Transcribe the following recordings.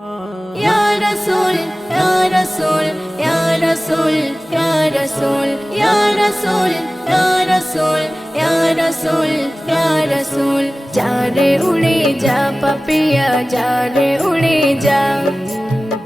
Ya Rasul, Ya Rasul, Ya Rasul, Ya Rasul, Ya Rasul, Ya Rasul, Ya Rasul, Ya Rasul. যারে উড়ে যা পাপিয়া যারে উড়ে যা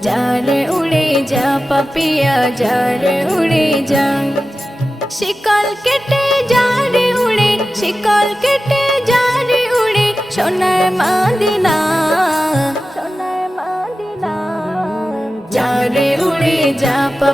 যারে উড়ে যা পাপিয়া যারে উড়ে যা শিকল কেটে যারে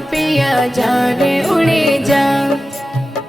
পাপিয়া যারে উড়ে যা।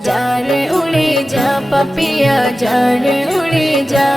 যারে উড়ে যা, পাপিয়া যারে উড়ে যা।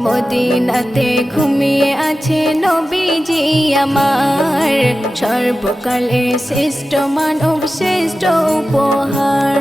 মদিনাতে ঘুমিয়ে আছে নবীজি আমার। সর্বকালে শ্রেষ্ঠ মানব, শ্রেষ্ঠ উপহার।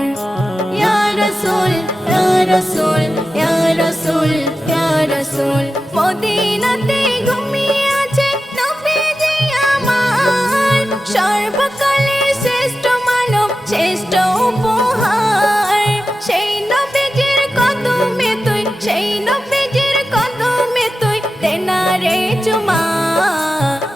রাসূল রাসূল রাসূল রাসূল। মদিনাতে ঘুমিয়ে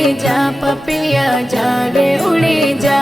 উড়ে যা, পাপিয়া যারে উড়ে যা।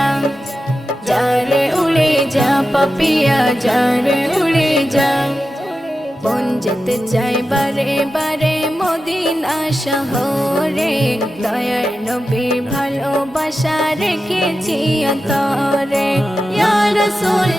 যারে উড়ে যা, পাপিয়া যারে উড়ে যা। মন যেতে চাই বারে বারে, মদিনা শহরে দয়ার নবীর ভালোবাসা রেখেছি অন্তরে। ইয়া রাসূল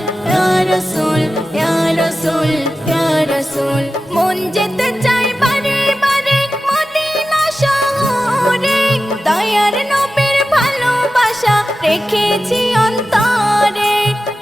দয়ার নবীর ভালোবাসা রেখেছি অন্তরে।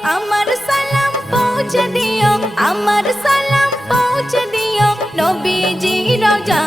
আমার সালাম পৌঁছে দিও, আমার সালাম পৌঁছে দিও নবীজি রোজা।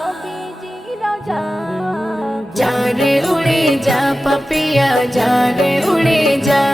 নবীজি রোজা। উড়ে যা পাপিয়া, যারে উড়ে যা।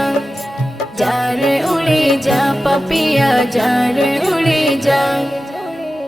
যারে উড়ে যা পাপিয়া, যারে উড়ে যা।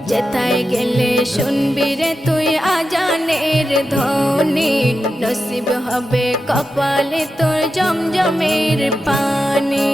যেথায় গেলে শুনবি রে তুই আজানের ধ্বনি। নসিব হবে কপালে তোর জমজমের পানি।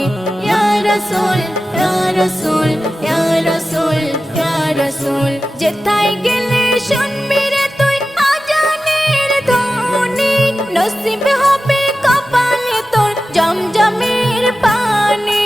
রাসূল রাসূল রাসূল রাসূল। যেথায় গেলে শুনবি রে তুই আজানের ধ্বনি। নসিব হবে কপালে তোর জমজমের পানি।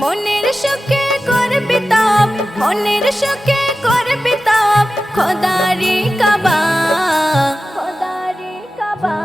মনের সুখে করবি তাপ, মনের সুখে খোদারি কাবা খোদারি কাবা।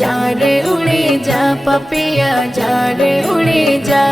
যারে উড়ে যা পাপিয়া, যারে উড়ে যা।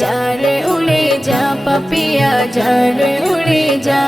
যারে উড়ে যা পাপিয়া, যারে উড়ে যা।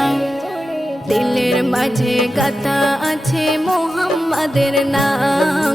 দিলের মাঝে গাথা আছে মোহাম্মদের নাম।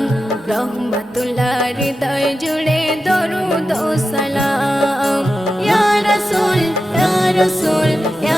রহমতুল্লাহ হৃদয় জুড়ে দরুদ সালাম। ইয়া রাসূল ইয়া রাসূল, ইয়া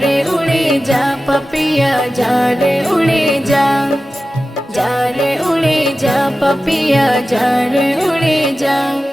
ले उणे जा पप्पया जाल उणे जाल उणे जा पपिया पप्पया उणे जा।